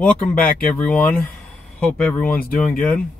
Welcome back, everyone. Hope everyone's doing good.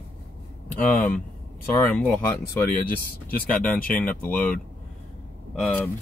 Um, sorry, I'm a little hot and sweaty. I just just got done chaining up the load. Um,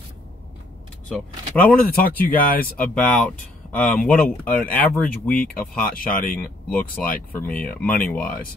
so, but I wanted to talk to you guys about um, what a, an average week of hot shotting looks like for me, money wise.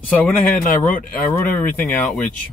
So I went ahead and I wrote I wrote everything out, which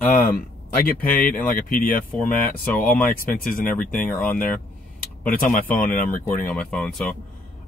um, I get paid in like a PDF format, so all my expenses and everything are on there. But it's on my phone and I'm recording on my phone, so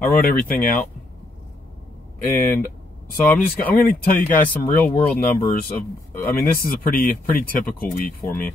I wrote everything out. And so I'm just I'm going to tell you guys some real world numbers of I mean this is a pretty pretty typical week for me.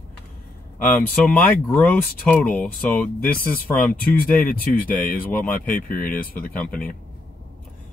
Um, so my gross total, so this is from Tuesday to Tuesday is what my pay period is for the company.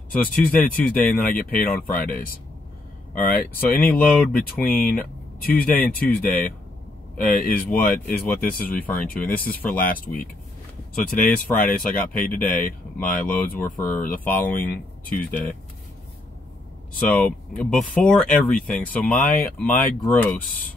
So it's Tuesday to Tuesday and then I get paid on Fridays. All right. So any load between Tuesday and Tuesday uh, is what is what this is referring to and this is for last week. So today is Friday, so I got paid today. My loads were for the following Tuesday. So before everything, so my my gross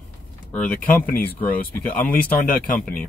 or the company's gross because I'm leased onto a company.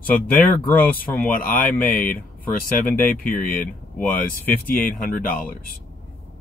So their gross from what I made for a seven day period was fifty eight hundred dollars.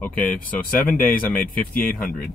Okay, so seven days I made fifty eight hundred.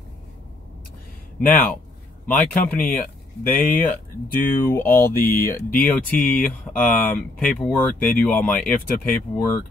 Now, my company they do all the DOT um, paperwork. They do all my IFTA paperwork.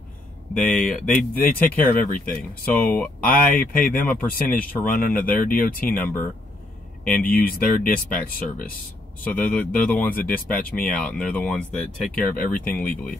They they they take care of everything. So I pay them a percentage to run under their DOT number and use their dispatch service. So they're the, they're the ones that dispatch me out, and they're the ones that take care of everything legally.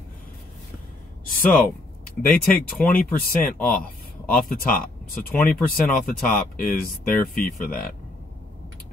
So they take 20% off off the top. So 20% off the top is their fee for that.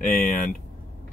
And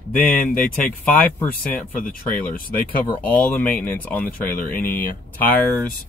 then they take 5% for the trailer. So they cover all the maintenance on the trailer. Any tires,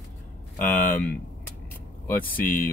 um, let's see,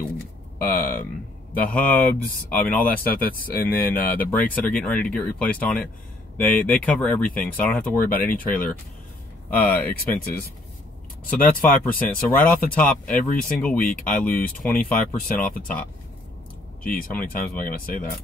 um, the hubs, I mean, all that stuff that's, and then uh, the brakes that are getting ready to get replaced on it. They, they cover everything. So I don't have to worry about any trailer uh, expenses. So that's 5%. So right off the top, every single week, I lose 25% off the top. Geez, how many times am I going to say that?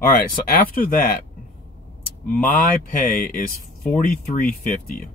All right, so after that, my pay is 4350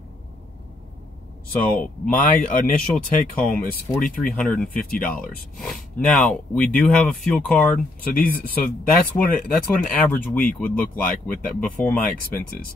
so my initial take home is $4350 now we do have a fuel card. So these so that's what it, that's what an average week would look like with that before my expenses.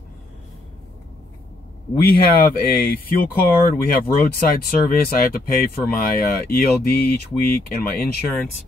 We have a fuel card. We have roadside service. I have to pay for my uh, eld each week and my insurance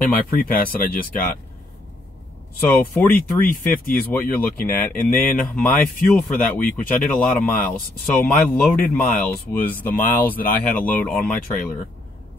and my pre-pass that i just got so 4350 is what you're looking at. And then my fuel for that week, which I did a lot of miles. So my loaded miles was the miles that I had to load on my trailer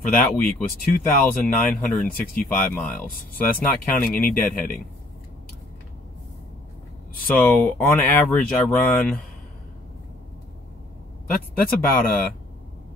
for that week was 2,965 miles. So that's not counting any deadheading. So on average, I run, that's, that's about a,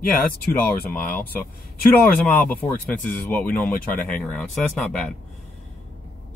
yeah, that's $2 a mile. So $2 a mile before expenses is what we normally try to hang around. So that's not bad.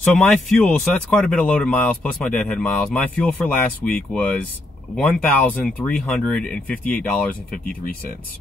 So my fuel, so that's quite a bit of loaded miles plus my deadhead miles. My fuel for last week was $1,358.53.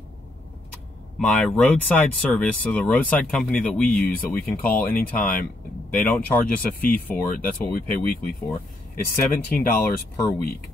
My roadside service, so the roadside company that we use that we can call anytime, they don't charge us a fee for it, that's what we pay weekly for, is $17 per week.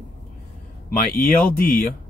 My ELD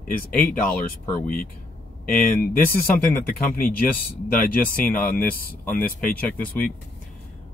is $8 per week. And this is something that the company just that I just seen on this on this paycheck this week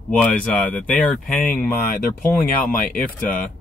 was uh, that they are paying my, they're pulling out my IFTA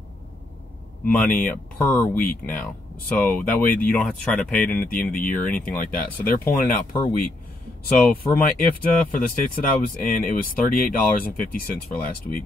money per week now. So that way you don't have to try to pay it in at the end of the year or anything like that. So they're pulling it out per week. So for my IFTA, for the states that I was in, it was $38.50 for last week.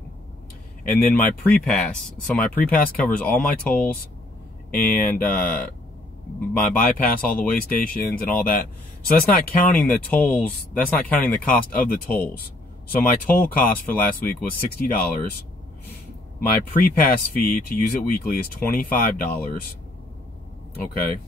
And then my pre-pass. So my pre-pass covers all my tolls and uh, my bypass, all the way stations and all that. So that's not counting the tolls. That's not counting the cost of the tolls. So my toll cost for last week was $60. My pre-pass fee to use it weekly is $25. Okay.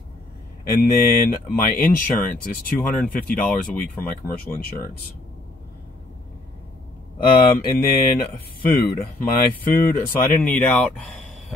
And then my insurance is $250 a week for my commercial insurance. Um, and then food. My food, so I didn't eat out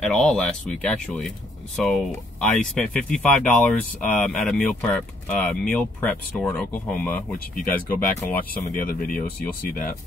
at all last week, actually. So I spent $55 um, at a meal prep uh, meal prep store in Oklahoma, which if you guys go back and watch some of the other videos, you'll see that.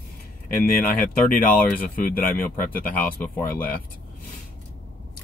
And then I had $30 of food that I meal prepped at the house before I left.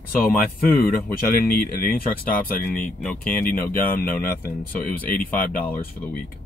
So my food, which I didn't eat at any truck stops, I didn't eat no candy, no gum, no nothing. So it was $85 for the week.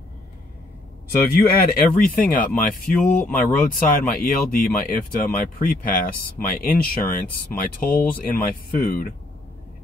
So if you add everything up, my fuel, my roadside, my ELD, my IFTA, my pre-pass, my insurance, my tolls, and my food,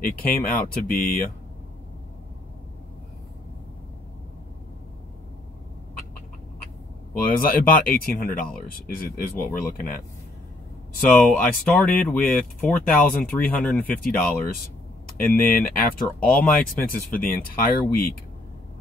it came out to be well, it was about $1,800 is, it, is what we're looking at. So I started with $4,350. And then after all my expenses for the entire week,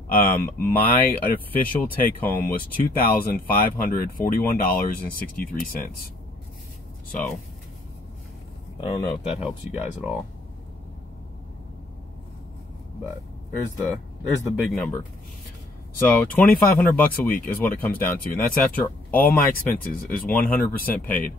um, my official take home was $2,541.63. So I don't know if that helps you guys at all. But there's the there's the big number. So 2500 bucks a week is what it comes down to. And that's after all my expenses is 100% paid.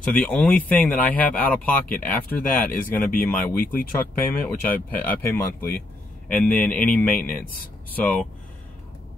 So the only thing that I have out of pocket after that is going to be my weekly truck payment, which I pay, I pay monthly, and then any maintenance. So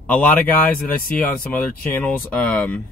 a lot of guys that I see on some other channels, um,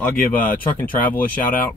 I'll give uh, Truck and Travel a shout out.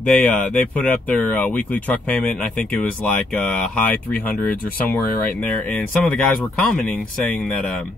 They uh, they put up their uh, weekly truck payment, and I think it was like uh, high 300s or somewhere right in there. And some of the guys were commenting saying that, um,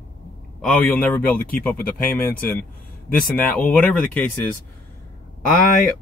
oh, you'll never be able to keep up with the payments and this and that. Well, whatever the case is, I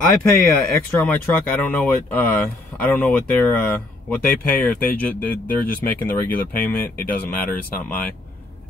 I pay uh, extra on my truck. I don't know what uh, I don't know what they're uh, what they pay or if they just they're just making the regular payment. It doesn't matter. It's not my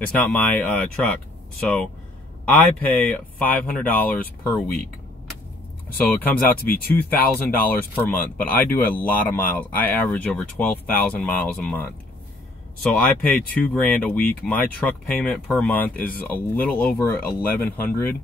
it's not my truck. So I pay five hundred dollars per week. So it comes out to be two thousand dollars per month. But I do a lot of miles. I average over twelve thousand miles a month. So I pay two grand a week. My truck payment per month is a little over eleven hundred.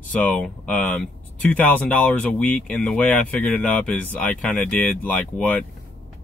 So um, $2,000 a week. And the way I figured it up is I kind of did like what,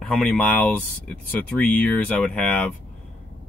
how many miles, so three years I would have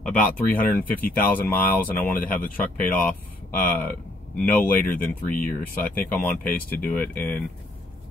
about 350,000 miles and I wanted to have the truck paid off uh, no later than three years. So I think I'm on pace to do it in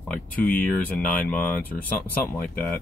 like two years and nine months or something, something like that.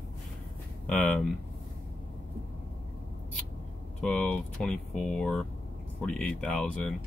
Um, 12, 24, 48,000.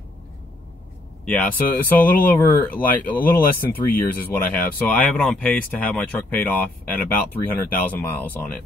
Yeah, so so a little over like a little less than three years is what I have. So I have it on pace to have my truck paid off at about three hundred thousand miles on it.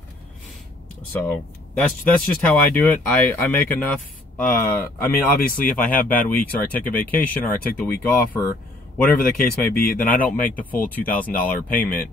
So that's that's just how I do it. I I make enough. Uh, I mean, obviously, if I have bad weeks or I take a vacation or I take the week off or whatever the case may be, then I don't make the full two thousand dollar payment.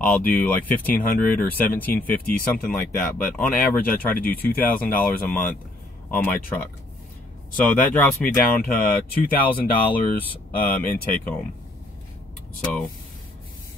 I'll do like fifteen hundred or seventeen fifty, something like that. But on average, I try to do two thousand dollars a month on my truck. So that drops me down to $2,000 um, in take home. So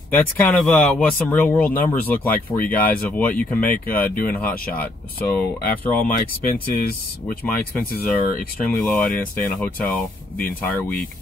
that's kind of uh, what some real world numbers look like for you guys of what you can make uh, doing Hot Shot. So after all my expenses, which my expenses are extremely low, I didn't stay in a hotel the entire week.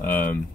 Um,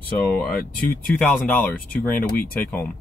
so uh, two two thousand dollars, two grand a week take home,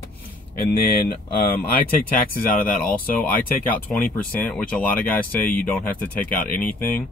and then um, I take taxes out of that also. I take out twenty percent, which a lot of guys say you don't have to take out anything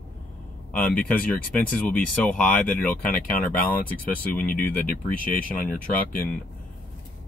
um, because your expenses will be so high that it'll kind of counterbalance, especially when you do the depreciation on your truck and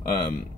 um,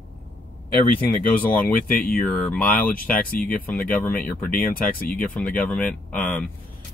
everything that goes along with it, your mileage tax that you get from the government, your per diem tax that you get from the government. Um,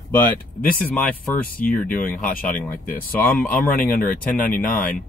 but this is my first year doing hot shotting like this. So I'm, I'm running under a 1099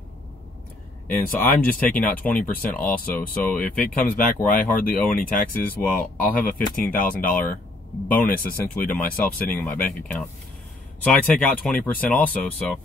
and so I'm just taking out 20% also. So if it comes back where I hardly owe any taxes, well, I'll have a $15,000 bonus essentially to myself sitting in my bank account. So I take out 20% also. So,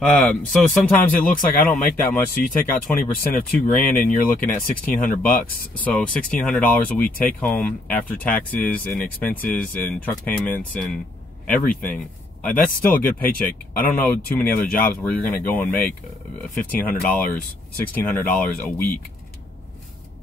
um, so sometimes it looks like I don't make that much. So you take out 20% of two grand and you're looking at 1600 bucks. So $1,600 a week take home after taxes and expenses and truck payments and everything. Uh, that's still a good paycheck. I don't know too many other jobs where you're going to go and make $1,500, $1,600 a week.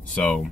So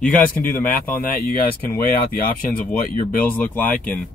you guys can do the math on that. You guys can weigh out the options of what your bills look like and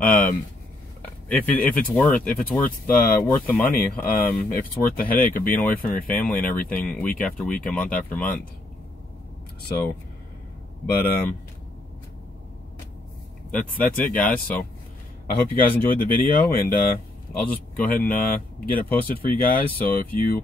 um, if it, if it's worth if it's worth uh, worth the money, um, if it's worth the headache of being away from your family and everything week after week and month after month. So, but um, that's that's it, guys. So, I hope you guys enjoyed the video, and uh, I'll just go ahead and uh, get it posted for you guys. So if you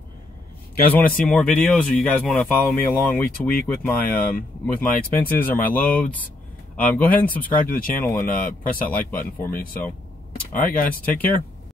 guys want to see more videos, or you guys want to follow me along week to week with my um, with my expenses or my loads um, go ahead and subscribe to the channel and uh, press that like button for me. So, all right, guys, take care.